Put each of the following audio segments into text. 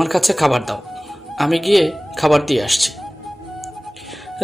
আমার কাছে খাবার দাও। আমি গিয়ে খাবার দিয়ে আসছি।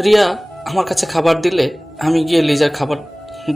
রিয়া আমার কাছে খাবার দিলে আমি গিয়ে লিজার খাবার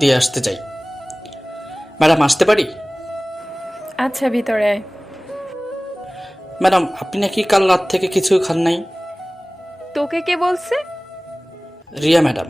দিয়ে আসতে যাই ম্যাডাম আসতে পারি? আচ্ছা ভিতরে আয়। ম্যাডাম আপনি নাকি কাল রাত থেকে কিছু খান নাই? তোকে কে বলছে? রিয়া ম্যাডাম।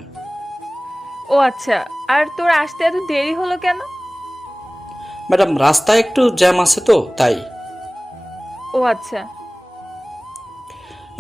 ও আচ্ছা আর তোর আসতে এত দেরি হলো কেন? ম্যাডাম রাস্তায় একটু জ্যাম আছে তো তাই। ও আচ্ছা।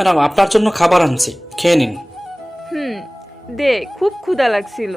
ম্যাডাম আপনার জন্য খাবার আনছি। খেয়ে নিন। হুম দে খুব ক্ষুধা লাগছিল।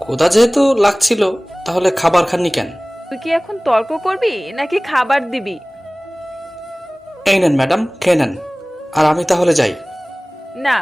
কোদা যেহেতু লাগছিল তাহলে খাবার খাননি কেন? তুই কি এখন তর্ক করবি নাকি খাবার দিবি? এই নেন ম্যাডাম খেয়ে নেন। আর আমি তাহলে যাই। না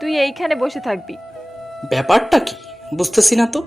তুই এইখানে বসে থাকবি। ব্যাপারটা কি? বুঝতেছি না তো।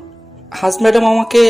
হাজ ম্যাডাম আমাকে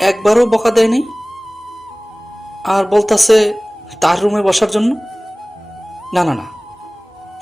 একবারও বকা দেয়নি। আর বলতাছে তার রুমে বসার জন্য? না না না।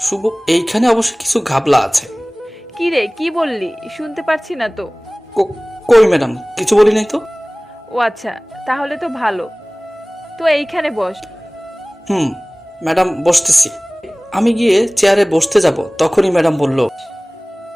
শুভ এইখানে অবশ্য কিছু ঘাবলা আছে। কি রে কি বললি? শুনতে পারছি না তো। কো- কই ম্যাডাম? কিছু বলি নাই তো? ও আচ্ছা তাহলে তো ভালো। তো এইখানে বস। হুম ম্যাডাম বসতেছি। আমি গিয়ে চেয়ারে বসতে যাব তখনই ম্যাডাম বলল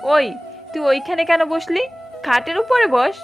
ওই তুই ওইখানে কেন বসলি? খাটের উপরে বস।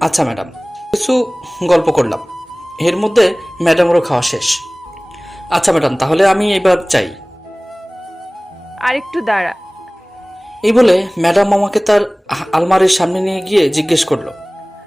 আচ্ছা ম্যাডাম কিছু গল্প করলাম। এর মধ্যে ম্যাডামেরও খাওয়া শেষ। আচ্ছা ম্যাডাম তাহলে আমি এবার চাই আর একটু দাঁড়া। এই বলে ম্যাডাম আমাকে তার আলমারির সামনে নিয়ে গিয়ে জিজ্ঞেস করল।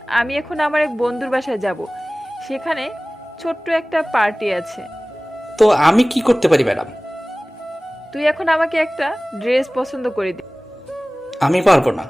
আমি এখন আমার এক বন্ধুর বাসায় যাব। সেখানে ছোট্ট একটা পার্টি আছে। তো আমি কি করতে পারি ম্যাডাম? তুই এখন আমাকে একটা ড্রেস পছন্দ করে দে। আমি পারব না।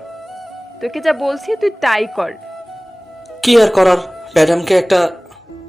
তোকে যা বলছি তুই তাই কর। কি আর করার? ম্যাডামকে একটা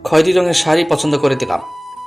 খয়েরি রঙের শাড়ি পছন্দ করে দিলাম।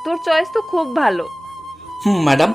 তোর চয়েস তো খুব ভালো। হুম ম্যাডাম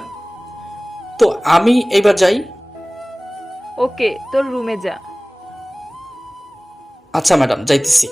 তো আমি এইবার যাই? ওকে তোর রুমে যা। আচ্ছা ম্যাডাম যাইতেছি।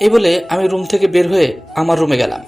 এই বলে আমি রুম থেকে বের হয়ে আমার রুমে গেলাম।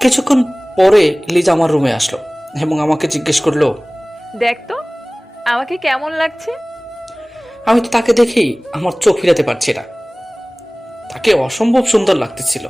কিছুক্ষণ পরে লিজা আমার রুমে আসলো এবং আমাকে জিজ্ঞেস করল দেখ তো আমাকে কেমন লাগছে? আমি তো তাকে দেখেই আমার চোখ ফিরাতে পারছি না। তাকে অসম্ভব সুন্দর লাগতেছিল।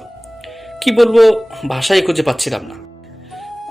কি বলব ভাষাই খুঁজে পাচ্ছিলাম না।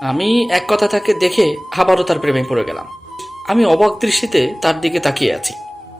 আমি এক কথা তাকে দেখে আবারও তার প্রেমে পড়ে গেলাম। আমি অবাক দৃষ্টিতে তার দিকে তাকিয়ে আছি।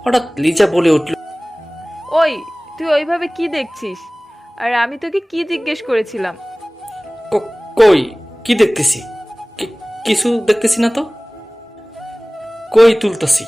হঠাৎ লিজা বলে উঠল ওই তুই ওইভাবে কি দেখছিস? আর আমি তোকে কি জিজ্ঞেস করেছিলাম? "ক- কই কি দেখতেছি? কিছু দেখতেছি না তো? কই তুলতেছি?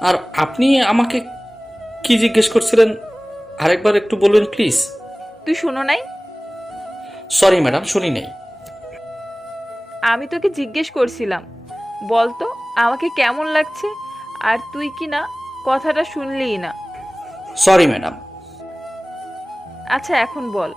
আর আপনি আমাকে কি জিজ্ঞেস করছিলেন? আরেকবার একটু বলবেন প্লিজ? তুই শুনো নাই? সরি ম্যাডাম শুনি নাই। আমি তোকে জিজ্ঞেস করছিলাম বল তো আমাকে কেমন লাগছে আর তুই কি না কথাটা শুনলিই না। সরি ম্যাডাম আচ্ছা এখন বল।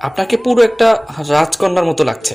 আপনাকে পুরো একটা রাজকন্যার মতো লাগছে।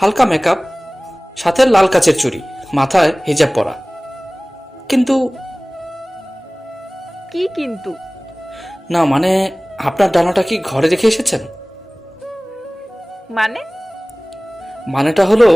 হালকা মেকআপ সাথে লাল কাচের চুড়ি মাথায় হিজাব পরা। কিন্তু কি কিন্তু? না মানে আপনার ডানাটা কি ঘরে রেখে এসেছেন? মানে? মানেটা হলো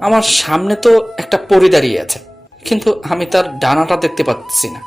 আমার সামনে তো একটা পরি দাঁড়িয়ে আছে কিন্তু আমি তার ডানাটা দেখতে পাচ্ছি না।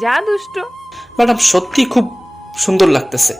যা দুষ্ট। ম্যাডাম সত্যি খুব সুন্দর লাগতেছে।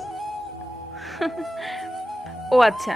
ও আচ্ছা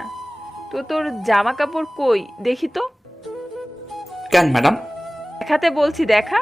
তো তোর জামা কাপড় কই? দেখি তো। কেন ম্যাডাম? দেখাতে বলছি দেখা।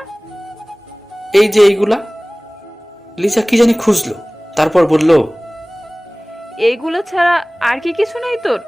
এই যে এইগুলা লিজা কি জানি খুঁজলো তারপর বলল এইগুলো ছাড়া আর কি কিছু নেই তোর?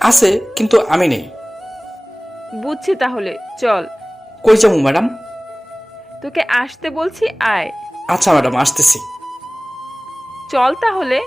আছে কিন্তু আমি নেই। বুঝছি তাহলে চল। কই যাব ম্যাডাম? তোকে আসতে বলছি আয়। আচ্ছা ম্যাডাম আসতেছি। চল তাহলে।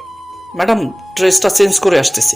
ম্যাডাম ড্রেসটা চেঞ্জ করে আসতেছি।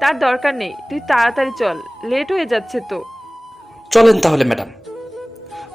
তার দরকার নেই তুই তাড়াতাড়ি চল লেট হয়ে যাচ্ছে তো। চলেন তাহলে ম্যাডাম।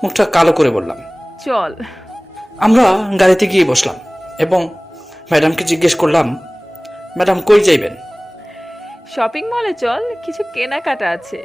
মুখটা কালো করে বললাম। চল। আমরা গাড়িতে গিয়ে বসলাম এবং ম্যাডামকে জিজ্ঞেস করলাম ম্যাডাম কই যাইবেন? শপিং মলে চল কিছু কেনাকাটা আছে।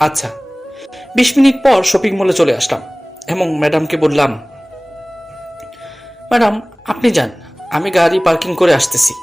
আচ্ছা। বিশ মিনিট পর শপিং মলে চলে আসলাম এবং ম্যাডামকে বললাম ম্যাডাম আপনি যান আমি গাড়ি পার্কিং করে আসতেছি।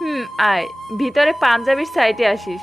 হুম আয় ভিতরে পাঞ্জাবির সাইডে আসিস।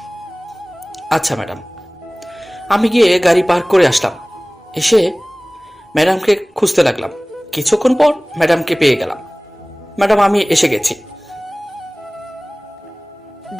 আচ্ছা ম্যাডাম। আমি গিয়ে গাড়ি পার্ক করে আসলাম। এসে ম্যাডামকে খুঁজতে লাগলাম। কিছুক্ষণ পর ম্যাডামকে পেয়ে গেলাম। ম্যাডাম আমি এসে গেছি।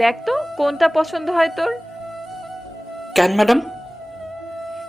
দেখ তো কোনটা পছন্দ হয় তোর? কেন ম্যাডাম?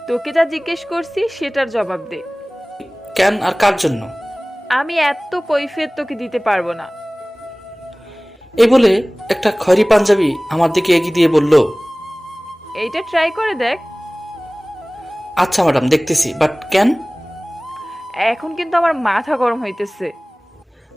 তোকে যা জিজ্ঞেস করছি সেটার জবাব দে। কেন আর কার জন্য? আমি এত কৈফিয়ত তোকে দিতে পারব না। এই বলে একটা খয়রি পাঞ্জাবি আমার দিকে এগিয়ে দিয়ে বলল এইটা ট্রাই করে দেখ। আচ্ছা ম্যাডাম দেখতেছি বাট কেন? এখন কিন্তু আমার মাথা গরম হইতেছে।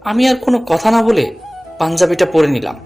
আমি আর কোনো কথা না বলে পাঞ্জাবিটা পরে নিলাম।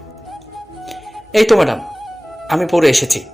এই তো ম্যাডাম আমি পরে এসেছি।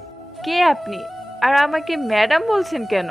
কে আপনি? আর আমাকে ম্যাডাম বলছেন কেন?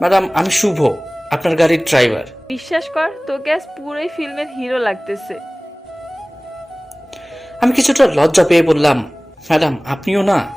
ম্যাডাম আমি শুভ আপনার গাড়ির ড্রাইভার। বিশ্বাস কর তোকে আজ পুরোই ফিল্মের হিরো লাগতেছে। আমি কিছুটা লজ্জা পেয়ে বললাম ম্যাডাম আপনিও না?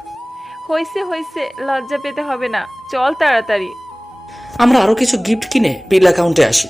হইছে হইছে লজ্জা পেতে হবে না। চল তাড়াতাড়ি। আমরা আরও কিছু গিফট কিনে বিল অ্যাকাউন্টে আসি।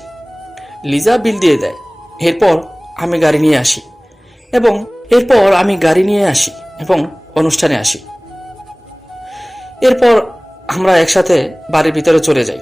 লিজা বিল দিয়ে দেয়। এরপর আমি গাড়ি নিয়ে আসি এবং এরপর আমি গাড়ি নিয়ে আসি এবং অনুষ্ঠানে আসি। এরপর আমরা একসাথে বাড়ির ভিতরে চলে যাই।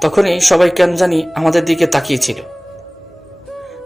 তখনই সবাই কেন জানি আমাদের দিকে তাকিয়েছিল।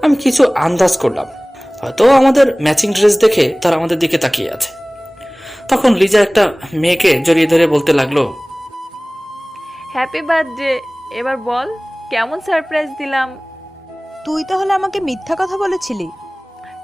আমি কিছু আন্দাজ করলাম। হয়তো আমাদের ম্যাচিং ড্রেস দেখে তারা আমাদের দিকে তাকিয়ে আছে। তখন লিজা একটা মেয়েকে জড়িয়ে ধরে বলতে লাগল হ্যাপি বার্থডে এবার বল, কেমন সারপ্রাইজ দিলাম? তুই তাহলে আমাকে মিথ্যা কথা বলেছিলি?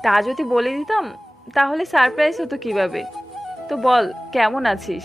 তা যদি বলে দিতাম তাহলে সারপ্রাইজ হতো কীভাবে? তো বল কেমন আছিস?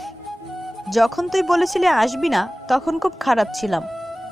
যখন তুই বলেছিলি আসবি না তখন খুব খারাপ ছিলাম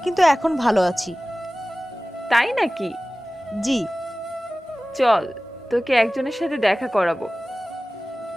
কিন্তু এখন ভালো আছি। তাই নাকি? জি। চল তোকে একজনের সাথে দেখা করাবো।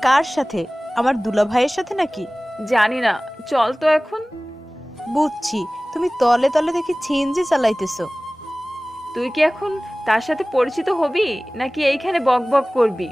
কার সাথে? আমার দুলা ভাইয়ের সাথে নাকি? জানি না চল তো এখন। বুঝছি তুমি তলে তলে দেখি ছিনজি চালাইতেছো। তুই কি এখন তার সাথে পরিচিত হবি নাকি এইখানে বক বক করবি?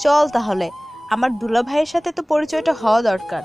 চল তাহলে আমার দুলা ভাইয়ের সাথে তো পরিচয়টা হওয়া দরকার।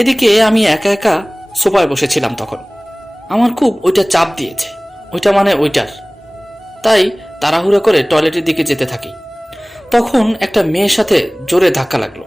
এদিকে আমি একা একা সোফায় বসেছিলাম তখন। আমার খুব ওইটা চাপ দিয়েছে ওইটা মানে ওইটার। তাই তাড়াহুড়ো করে টয়লেটের দিকে যেতে থাকি। তখন একটা মেয়ের সাথে জোরে ধাক্কা লাগল।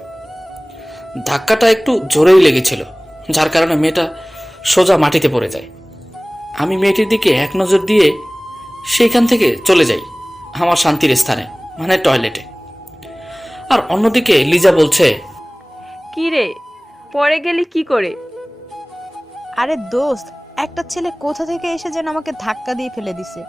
ধাক্কাটা একটু জোরেই লেগেছিল যার কারণে মেয়েটা সোজা মাটিতে পড়ে যায়। আমি মেয়েটির দিকে এক নজর দিয়ে সেইখান থেকে চলে যাই আমার শান্তির স্থানে মানে টয়লেটে। আর অন্যদিকে লিজা বলছে কি রে পরে গেলি কি করে? আরে দোস্ত একটা ছেলে কোথা থেকে এসে যেন আমাকে ধাক্কা দিয়ে ফেলে দিছে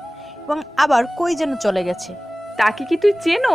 এবং আবার কই যেন চলে গেছে? তাকে কি তুই চেনো?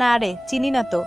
না রে চিনি না তো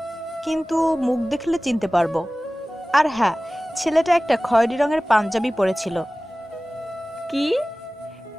কিন্তু মুখ দেখলে চিনতে পারব। আর হ্যাঁ ছেলেটা একটা খয়েরি রঙের পাঞ্জাবি পরেছিল কি?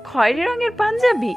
খয়েরি রঙের পাঞ্জাবি?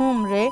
হুম রে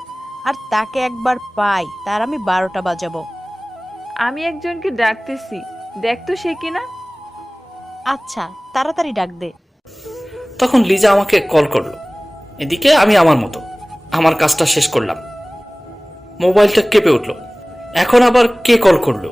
আর তাকে একবার পাই তার আমি বারোটা বাজাবো। আমি একজনকে ডাকতেছি দেখ তো সে কিনা। আচ্ছা তাড়াতাড়ি ডাক দে। তখন লিজা আমাকে কল করল। এদিকে আমি আমার মতো আমার কাজটা শেষ করলাম। মোবাইলটা কেঁপে উঠল। এখন আবার কে কল করল?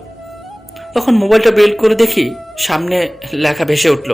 তখন মোবাইলটা বের করে দেখি সামনে লেখা ভেসে উঠল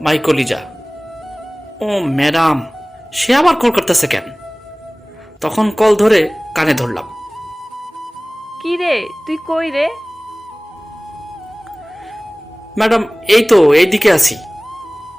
মাইকো লিজা। ও ম্যাডাম সে আবার কল করতেছে কেন? তখন কল ধরে কানে ধরলাম। কি রে তুই কই রে? ম্যাডাম এই তো এইদিকে আছি।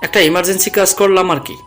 একটা ইমার্জেন্সি কাজ করলাম আর কি।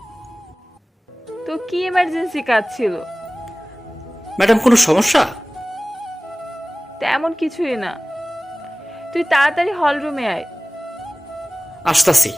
তো কি এমার্জেন্সি কাজ ছিল? ম্যাডাম কোনো সমস্যা? তেমন কিছুই না। তুই তাড়াতাড়ি হল রুমে আয়। আসতাছি।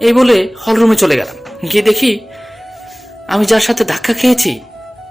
এই বলে হলরুমে চলে গেলাম। গিয়ে দেখি আমি যার সাথে ধাক্কা খেয়েছি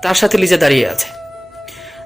তার সাথে লিজা দাঁড়িয়ে আছে।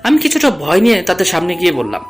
আমি কিছুটা ভয় নিয়ে তাদের সামনে গিয়ে বললাম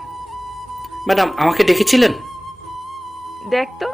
ম্যাডাম আমাকে ডেকেছিলেন? দেখ তো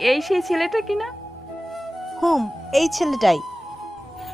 এই সেই ছেলেটা কিনা? হুম এই ছেলেটাই।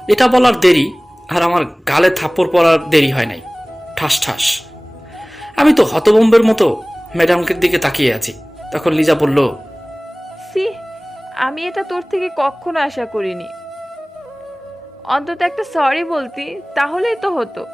এটা বলার দেরি আর আমার গালে থাপ্পড় পড়ার দেরি হয় নাই। ঠাস ঠাস। আমি তো হতবম্বের মতো ম্যাডামকে দিকে তাকিয়ে আছি। তখন লিজা বলল আমি এটা তোর থেকে কখনো আশা করিনি। অন্তত একটা সরি বলতি তাহলেই তো হতো।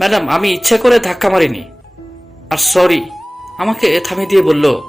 ম্যাডাম আমি ইচ্ছে করে ধাক্কা মারিনি। আর সরি আমাকে থামিয়ে দিয়ে বলল।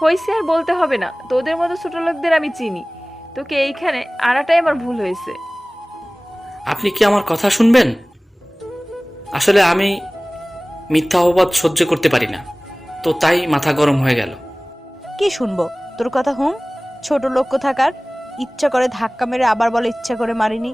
হয়েছে আর বলতে হবে না তোদের মতো ছোট লোকদের আমি চিনি। তোকে এইখানে আনাটাই আমার ভুল হয়েছে। আপনি কি আমার কথা শুনবেন? আসলে আমি মিথ্যা অপবাদ সহ্য করতে পারি না। তো তাই মাথা গরম হয়ে গেল। কি শুনব? তোর কথা হুম? ছোট লোক থাকার ইচ্ছা করে ধাক্কা মেরে আবার বলে ইচ্ছা করে মারিনি।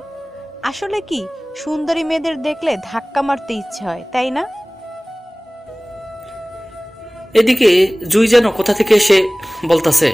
আসলে কি সুন্দরী মেয়েদের দেখলে ধাক্কা মারতে ইচ্ছে হয় তাই না? এদিকে জুই যেন কোথা থেকে এসে বলতাছে।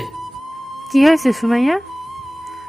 কি হয়েছে সুমাইয়া?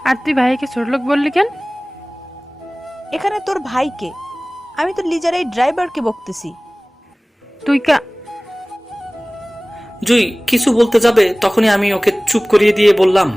আর তুই ভাইকে ছোট লোক বললি কেন? এখানে তোর ভাইকে। আমি তো লিজার এই ড্রাইভারকে বকতেছি। তুই কা জুই, কিছু বলতে যাবে? তখনই আমি ওকে চুপ করিয়ে দিয়ে বললাম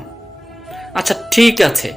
আচ্ছা ঠিক আছে।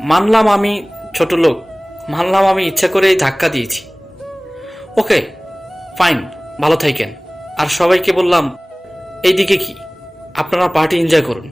মানলাম আমি ছোট লোক, মানলাম আমি ইচ্ছা করেই ধাক্কা দিয়েছি। ওকে, ফাইন, ভালো থাকেন। আর সবাইকে বললাম, এইদিকে কি? আপনারা পার্টি এনজয় করুন।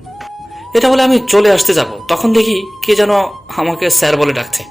এটা বলে আমি চলে আসতে যাব। তখন দেখি কে যেন আমাকে স্যার বলে ডাকছে।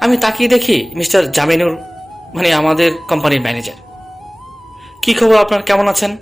আমি তাকিয়ে দেখি মিস্টার জামিনুর মানে আমাদের কোম্পানির ম্যানেজার। কি খবর আপনার? কেমন আছেন?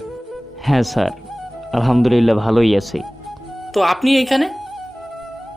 হ্যাঁ স্যার। আলহামদুলিল্লাহ ভালোই আছি। তো আপনি এইখানে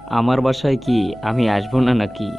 আমার বাসায় কি আমি আসব না নাকি?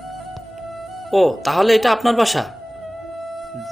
ও তাহলে এটা আপনার বাসা?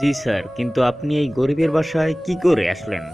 জি স্যার কিন্তু আপনি এই গরিবের বাসায় কি করে আসলেন?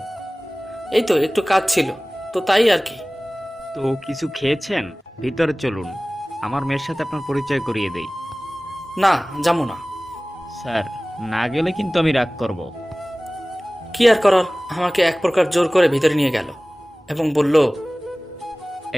এই তো একটু কাজ ছিল। তো তাই আর কি। তো কিছু খেয়েছেন? ভিতরে চলুন। আমার মেয়ের সাথে আপনার পরিচয় করিয়ে দেই। না যাব না। স্যার না গেলে কিন্তু আমি রাগ করব। কি আর করার? আমাকে এক প্রকার জোর করে ভিতরে নিয়ে গেল এবং বলল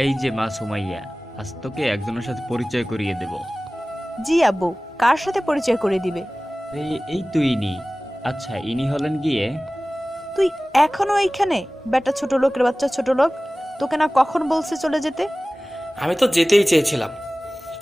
এই যে মা সুমাইয়া আজ তোকে একজনের সাথে পরিচয় করিয়ে দেব। জি আব্বু কার সাথে পরিচয় করে দিবে? এই এই তুই ইনি। আচ্ছা ইনি হলেন গিয়ে? তুই এখনও এইখানে? বেটা ছোট লোকের বাচ্চা ছোট লোক তোকে না কখন বলছে চলে যেতে? আমি তো যেতেই চেয়েছিলাম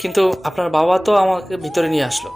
কিন্তু আপনার বাবা তো আমাকে ভিতরে নিয়ে আসলো।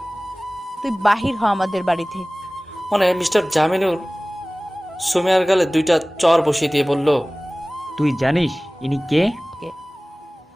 তুই বাহির হ আমাদের বাড়িতে। মানে মিস্টার জামিনুর সুমিয়ার গালে দুইটা চর বসিয়ে দিয়ে বলল তুই জানিস ইনি কে?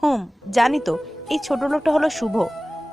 হুম জানি তো। এই ছোট লোকটা হলো শুভ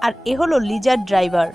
আর এ হলো লিজার ড্রাইভার।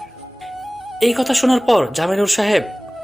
এই কথা শোনার পর জামিনুর সাহেব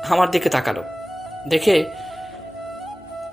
আমার দিকে তাকালো। দেখে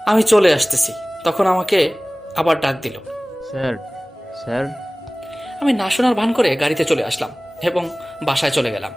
আমি চলে আসতেছি। তখন আমাকে আবার ডাক দিল স্যার স্যার। আমি না শোনার ভান করে গাড়িতে চলে আসলাম এবং বাসায় চলে গেলাম।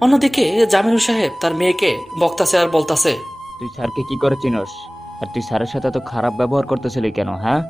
অন্যদিকে জামিনুর সাহেব তার মেয়েকে বক্তাছে আর বলতাছে তুই স্যারকে কি করে চিনস? আর তুই স্যারের সাথে তো খারাপ ব্যবহার করতেছিলি কেন হ্যাঁ?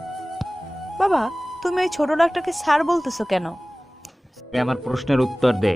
বাবা তুমি ওই ছোট লোকটাকে স্যার বলতেছো কেন? তুই আমার প্রশ্নের উত্তর দে।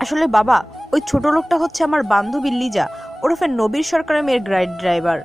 আসলে বাবা ওই ছোট লোকটা হচ্ছে আমার বান্ধবী লিজা। ওরফে নবীর সরকারের মেয়ের গ্রাইড ড্রাইভার।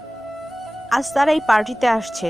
আজ তারা এই পার্টিতে আসছে।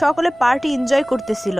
সকলে পার্টি এনজয় করতেছিল।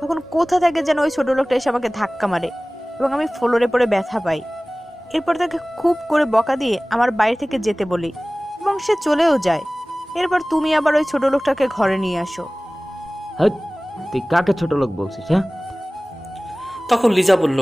তখন কোথা থেকে যেন ওই ছোট লোকটা এসে আমাকে ধাক্কা মারে এবং আমি ফ্লোরে পড়ে ব্যথা পাই। এরপর তাকে খুব করে বকা দিয়ে আমার বাড়ি থেকে যেতে বলি। এবং সে চলেও যায়। এরপর তুমি আবার ওই ছোট লোকটাকে ঘরে নিয়ে আসো। হ্যাঁ তুই কাকে ছোট লোক বলছিস হ্যাঁ? তখন লিজা বলল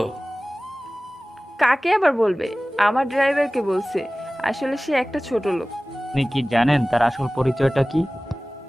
কাকে আবার বলবে? আমার ড্রাইভারকে বলছে? আসলে সে একটা ছোট লোক। আপনি কি জানেন তার আসল পরিচয়টা কি?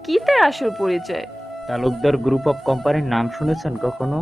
কি তার আসল পরিচয়? তালুকদার গ্রুপ অফ কোম্পানির নাম শুনেছেন কখনো?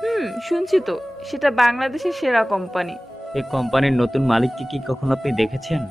হুম শুনছি তো। সেটা বাংলাদেশের সেরা কোম্পানি এই কোম্পানির নতুন মালিককে কি কখনো আপনি দেখেছেন?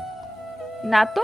না তো?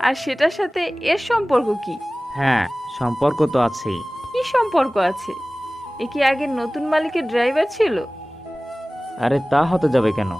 আর সেটার সাথে এর সম্পর্ক কি? হ্যাঁ সম্পর্ক তো আছেই। কি সম্পর্ক আছে? এ কি আগে নতুন মালিকের ড্রাইভার ছিল? আরে তা হতে যাবে কেন?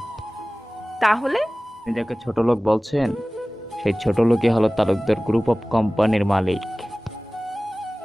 তাহলে? আপনি যাকে ছোট লোক বলছেন সেই ছোট লোকই হলো তালুকদার গ্রুপ অফ কোম্পানির মালিক।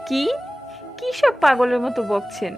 কি? কি সব পাগলের মতো বকছেন?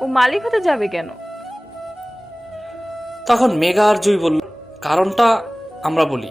ও মালিক হতে যাবে কেন? তখন মেঘা আর জুই বলল কারণটা আমরা বলি।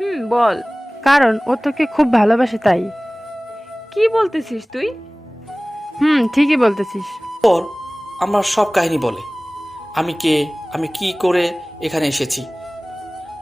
হুম বল। কারণ ও তোকে খুব ভালোবাসে তাই। কি বলতেছিস তুই? হুম ঠিকই বলতেছিস। পর আমার সব কাহিনী বলে। আমি কে আমি কি করে এখানে এসেছি?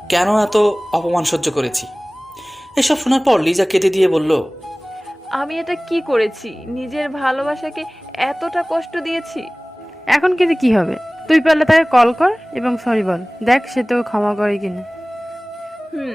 কেন এত অপমান সহ্য করেছি? এসব শোনার পর লিজা কেটে দিয়ে বলল আমি এটা কি করেছি? নিজের ভালোবাসাকে এতটা কষ্ট দিয়েছি? এখন কিন্তু কি হবে? তুই পারলে তাকে কল কর এবং সরি বল। দেখ সে তোকে ক্ষমা করে কিনা। হুম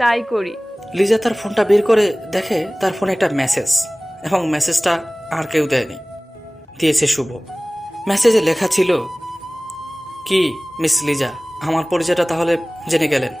তাই করি। লিজা তার ফোনটা বের করে দেখে তার ফোনে একটা মেসেজ, এবং মেসেজটা আর কেউ দেয়নি। দিয়েছে শুভ। মেসেজে লেখা ছিল, কি, মিস লিজা, আমার পরিচয়টা তাহলে জেনে গেলেন?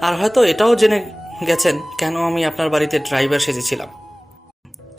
আর হয়তো এটাও জেনে গেছেন কেন আমি আপনার বাড়িতে ড্রাইভার সেজেছিলাম।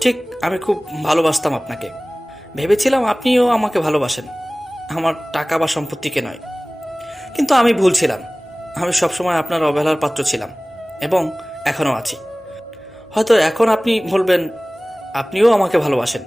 ঠিক, আমি খুব ভালোবাসতাম আপনাকে। ভেবেছিলাম আপনিও আমাকে ভালোবাসেন। আমার টাকা বা সম্পত্তিকে নয়। কিন্তু আমি ভুল ছিলাম। আমি সবসময় আপনার অবহেলার পাত্র ছিলাম, এবং এখনও আছি। হয়তো এখন আপনি বলবেন, আপনিও আমাকে ভালোবাসেন,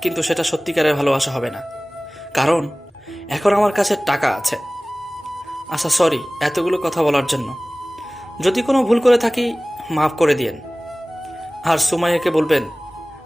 কিন্তু সেটা সত্যিকারের ভালোবাসা হবে না। কারণ, এখন আমার কাছে টাকা আছে। আচ্ছা সরি, এতগুলো কথা বলার জন্য। যদি কোনো ভুল করে থাকি, মাফ করে দিয়েন। আর সুমাইয়াকে বলবেন,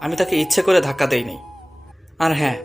আমি তাকে ইচ্ছে করে ধাক্কা দেইনি। আর হ্যাঁ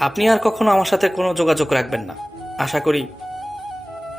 আপনি আর কখনো আমার সাথে কোনো যোগাযোগ রাখবেন না। আশা করি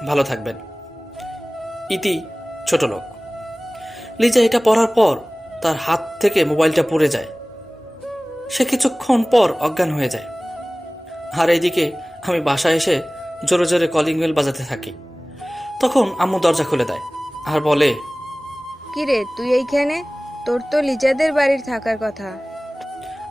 ভালো থাকবেন। ইতি ছোট লোক। লিজা এটা পড়ার পর তার হাত থেকে মোবাইলটা পড়ে যায়। সে কিছুক্ষণ পর অজ্ঞান হয়ে যায়। আর এইদিকে আমি বাসায় এসে জোরে জোরে কলিং বেল বাজাতে থাকি। তখন আম্মু দরজা খুলে দেয় আর বলে কিরে তুই এইখানে? তোর তো লিজাদের বাড়ির থাকার কথা।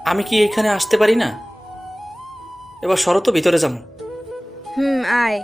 আমি কি এখানে আসতে পারি না? এবার শরত ভিতরে যাব হুম আয়।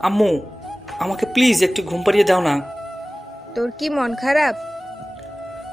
আম্মু আমাকে প্লিজ একটু ঘুম পাড়িয়ে দাও না। তোর কি মন খারাপ?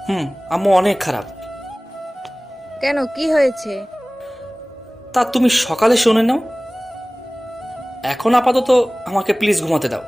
হুম আম্মু অনেক খারাপ। কেন কি হয়েছে? তা তুমি সকালে শুনে নাও। এখন আপাতত আমাকে প্লিজ ঘুমাতে দাও।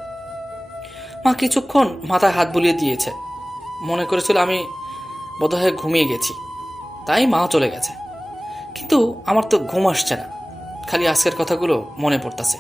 মা কিছুক্ষণ মাথায় হাত বুলিয়ে দিয়েছে। মনে করেছিল আমি বোধহয় ঘুমিয়ে গেছি। তাই মা চলে গেছে। কিন্তু আমার তো ঘুম আসছে না। খালি আজকের কথাগুলো মনে পড়তেছে।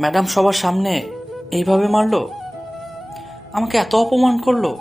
ম্যাডাম সবার সামনে এইভাবে মারলো? আমাকে এত অপমান করল?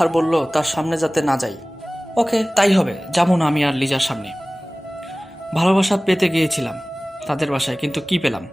আর বলল, তার সামনে যাতে না যাই। ওকে, তাই হবে। যাব না আমি আর লিজার সামনে। ভালোবাসা পেতে গিয়েছিলাম তাদের বাসায়, কিন্তু কি পেলাম?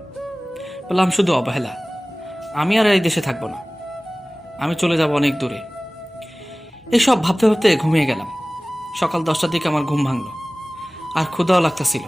পেলাম শুধু অবহেলা। আমি আর এই দেশে থাকব না। আমি চলে যাব অনেক দূরে। এসব ভাবতে ভাবতে ঘুমিয়ে গেলাম। সকাল দশটার দিকে আমার ঘুম ভাঙলো। আর ক্ষুদাও লাগতেছিল।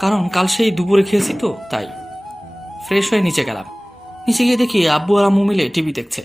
কারণ কাল সেই দুপুরে খেয়েছি তো, তাই। ফ্রেশ হয়ে নিচে গেলাম। নিচে গিয়ে দেখি আব্বু আর আম্মু মিলে টিভি দেখছে।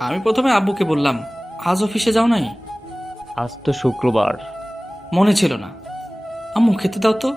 আমি প্রথমে আব্বুকে বললাম আজ অফিসে যাও নাই? আজ তো শুক্রবার। মনে ছিল না। আম্মু খেতে দাও তো।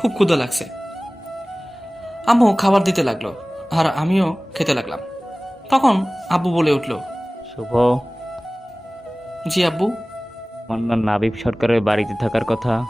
খুব ক্ষুধা লাগছে। আম্মু খাবার দিতে লাগল আর আমিও খেতে লাগলাম। তখন আব্বু বলে উঠল শুভ। জি আব্বু। আমার না নাবিব সরকারের বাড়িতে থাকার কথা।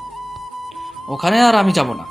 ওখানে আর আমি যাব না।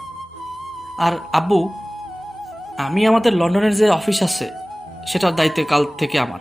আর আব্বু আমি আমাদের লন্ডনের যে অফিস আছে সেটার দায়িত্ব কাল থেকে আমার।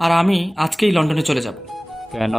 আর আমি আজকেই লন্ডনে চলে যাব। কেন?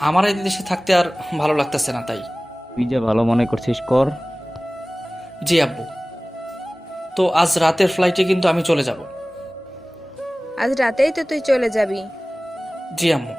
আমার এই দেশে থাকতে আর ভালো লাগতেছে না তাই। তুই যা ভালো মনে করছিস কর। জি আব্বু। তো আজ রাতের ফ্লাইটে কিন্তু আমি চলে যাব। আজ রাতেই তো তুই চলে যাবি। জি আম্মু।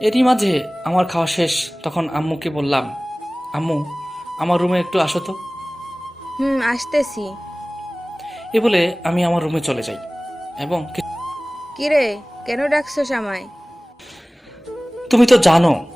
এরই মাঝে আমার খাওয়া শেষ তখন আম্মুকে বললাম আম্মু আমার রুমে একটু আসো তো। হুম আসতেছি। এ বলে আমি আমার রুমে চলে যাই। এবং কি- কিরে কেন ডাকছস আমায়? তুমি তো জানো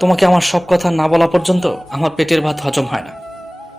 তোমাকে আমার সব কথা না বলা পর্যন্ত আমার পেটের ভাত হজম হয় না।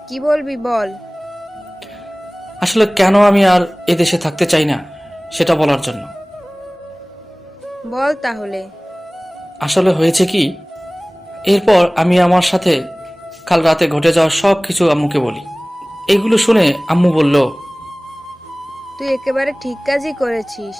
কি বলবি বল। আসলে কেন আমি আর এদেশে থাকতে চাই না সেটা বলার জন্য। বল তাহলে। আসলে হয়েছে কি এরপর আমি আমার সাথে কাল রাতে ঘটে যাওয়া সব কিছু আম্মুকে বলি। এগুলো শুনে আম্মু বলল তুই একেবারে ঠিক কাজই করেছিস।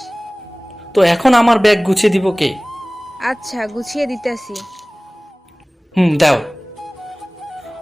তো এখন আমার ব্যাগ গুছিয়ে দিব কে? আচ্ছা গুছিয়ে দিতেছি। হুম দাও।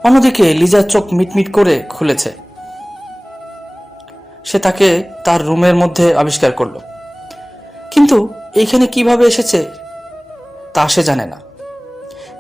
অন্যদিকে লিজার চোখ মিটমিট করে খুলেছে। সে তাকে তার রুমের মধ্যে আবিষ্কার করল। কিন্তু এইখানে কীভাবে এসেছে তা সে জানে না।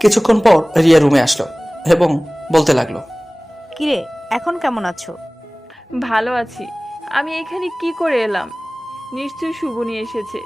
কিছুক্ষণ পর রিয়া রুমে আসলো এবং বলতে লাগল কিরে এখন কেমন আছো? ভালো আছি। আমি এখানে কি করে এলাম? নিশ্চয়ই শুভ নিয়ে এসেছে।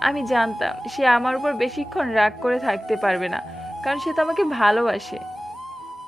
আমি জানতাম সে আমার উপর বেশিক্ষণ রাগ করে থাকতে পারবে না কারণ সে তো আমাকে ভালোবাসে।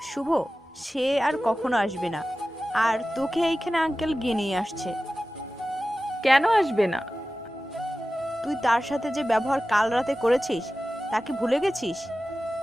শুভ সে আর কখনো আসবে না। আর তোকে এইখানে আঙ্কেল গিয়ে নিয়ে আসছে। কেন আসবে না? তুই তার সাথে যে ব্যবহার কাল রাতে করেছিস তাকে ভুলে গেছিস?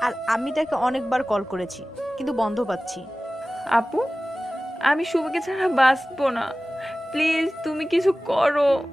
আর আমি তাকে অনেকবার কল করেছি কিন্তু বন্ধ পাচ্ছি। আপু আমি শুভকে ছাড়া বাঁচবো না। প্লিজ তুমি কিছু করো।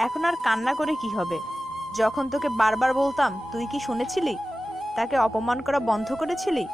এখন আর কান্না করে কি হবে? যখন তোকে বারবার বলতাম তুই কি শুনেছিলি? তাকে অপমান করা বন্ধ করেছিলি?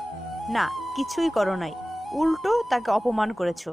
না কিছুই করো নাই। উল্টো তাকে অপমান করেছ।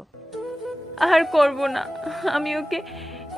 আর করব না। আমি ওকে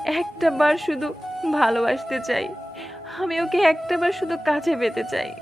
একটা বার শুধু ভালোবাসতে চাই। আমি ওকে একটা বার শুধু কাছে পেতে চাই।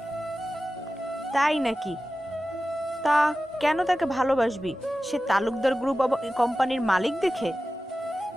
তাই নাকি? তা কেন তাকে ভালোবাসবি? সে তালুকদার গ্রুপ অব কোম্পানির মালিক দেখে?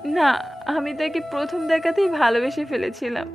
না আমি তাকে প্রথম দেখাতেই ভালোবেসে ফেলেছিলাম।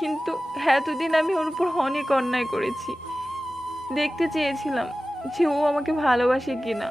কিন্তু এতদিন আমি ওর উপর অনেক অন্যায় করেছি। দেখতে চেয়েছিলাম যে ও আমাকে ভালোবাসে কিনা।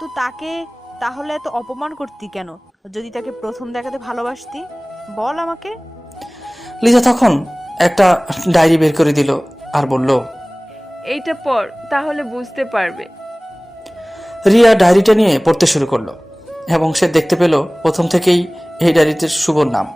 তো তাকে তাহলে এত অপমান করতি কেন? যদি তাকে প্রথম দেখাতে ভালোবাসতি বল আমাকে। লিজা তখন একটা ডায়েরি বের করে দিল আর বলল এইটা পর তাহলে বুঝতে পারবে। রিয়া ডায়েরিটা নিয়ে পড়তে শুরু করল এবং সে দেখতে পেল প্রথম থেকেই এই ডায়েরিতে শুভর নাম।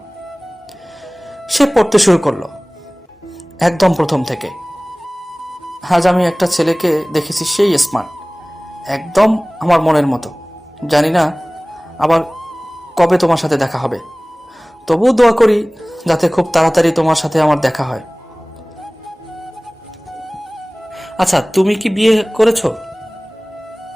সে পড়তে শুরু করল একদম প্রথম থেকে। আজ আমি একটা ছেলেকে দেখেছি সেই স্মার্ট একদম আমার মনের মতো। জানি না আবার কবে তোমার সাথে দেখা হবে। তবুও দোয়া করি যাতে খুব তাড়াতাড়ি তোমার সাথে আমার দেখা হয়। আচ্ছা তুমি কি বিয়ে করেছ?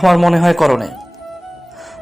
আমার মনে হয় করো নাই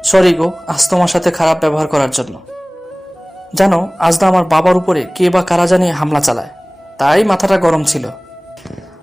সরি গো, আজ তোমার সাথে খারাপ ব্যবহার করার জন্য। জানো, আজ না আমার বাবার উপরে কে বা কারা জানিয়ে হামলা চালায়। তাই মাথাটা গরম ছিল।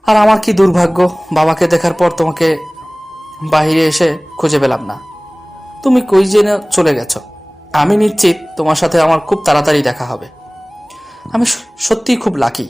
আর আমার কি দুর্ভাগ্য, বাবাকে দেখার পর তোমাকে বাইরে এসে খুঁজে পেলাম না। তুমি কই জেনে চলে গেছো? আমি নিশ্চিত তোমার সাথে আমার খুব তাড়াতাড়ি দেখা হবে। আমি সত্যিই খুব লাকি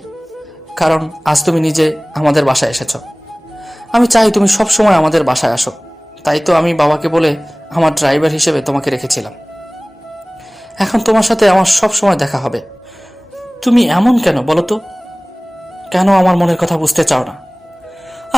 কারণ আজ তুমি নিজে আমাদের বাসায় এসেছ। আমি চাই তুমি সব সময় আমাদের বাসায় আসো। তাই তো আমি বাবাকে বলে আমার ড্রাইভার হিসেবে তোমাকে রেখেছিলাম। এখন তোমার সাথে আমার সব সময় দেখা হবে। তুমি এমন কেন বলো তো? কেন আমার মনের কথা বুঝতে চাও না?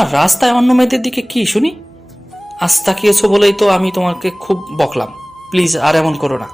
আর রাস্তায় অন্য মেয়েদের দিকে কি শুনি? আজ তাকিয়েছো বলেই তো আমি তোমাকে খুব বকলাম। প্লিজ আর এমন করো না।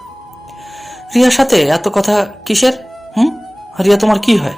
রিয়ার সাথে এত কথা কিসের? হুম? রিয়া, তোমার কি হয়?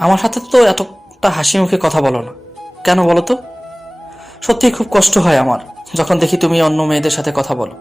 আমার সাথে তো এতটা হাসি মুখে কথা বলো না। কেন বলো তো? সত্যি খুব কষ্ট হয় আমার যখন দেখি তুমি অন্য মেয়েদের সাথে কথা বলো।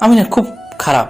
আমি না খুব খারাপ।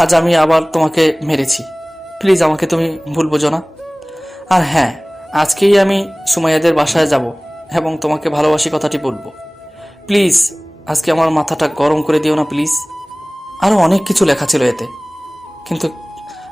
আজ আমি আবার তোমাকে মেরেছি। প্লিজ আমাকে তুমি ভুল বোঝো না। আর হ্যাঁ আজকেই আমি সুমাইয়াদের বাসায় যাব এবং তোমাকে ভালোবাসি কথাটি বলব। প্লিজ, আজকে আমার মাথাটা গরম করে দিও না, প্লিজ। আরও অনেক কিছু লেখা ছিল এতে, কিন্তু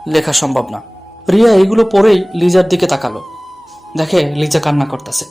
লেখা সম্ভব না। রিয়া এগুলো পরেই লিজার দিকে তাকালো। দেখে লিজা কান্না করতেছে।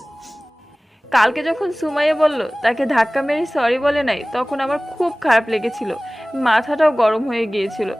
কালকে যখন সুমাইয়া বলল তাকে ধাক্কা মেরে সরি বলে নাই? তখন আমার খুব খারাপ লেগেছিল। মাথাটাও গরম হয়ে গিয়েছিল।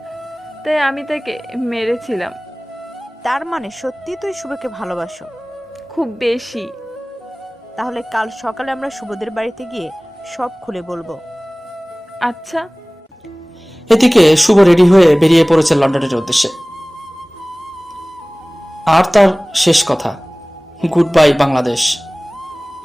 তাই আমি তাকে মেরেছিলাম। তার মানে সত্যি তুই শুভকে ভালোবাসো? খুব বেশি। তাহলে কাল সকালে আমরা শুভদের বাড়িতে গিয়ে সব খুলে বলব। আচ্ছা। এদিকে শুভ রেডি হয়ে বেরিয়ে পড়েছে লন্ডনের উদ্দেশ্যে। আর তার শেষ কথা goodbye Bangladesh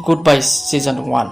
goodbye season one.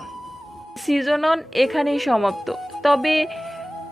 Season one এখানেই সমাপ্ত। তবে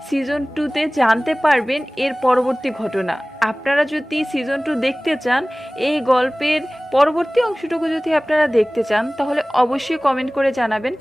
সিজন টুতে জানতে পারবেন এর পরবর্তী ঘটনা। আপনারা যদি সিজন টু দেখতে চান, এই গল্পের পরবর্তী অংশটুকু যদি আপনারা দেখতে চান, তাহলে অবশ্যই কমেন্ট করে জানাবেন।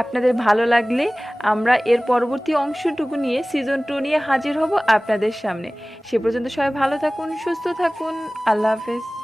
আপনাদের ভালো লাগলে আমরা এর পরবর্তী অংশটুকু নিয়ে সিজন টু নিয়ে হাজির হব আপনাদের সামনে। সে পর্যন্ত সবাই ভালো থাকুন, সুস্থ থাকুন। আল্লাহ হাফেজ।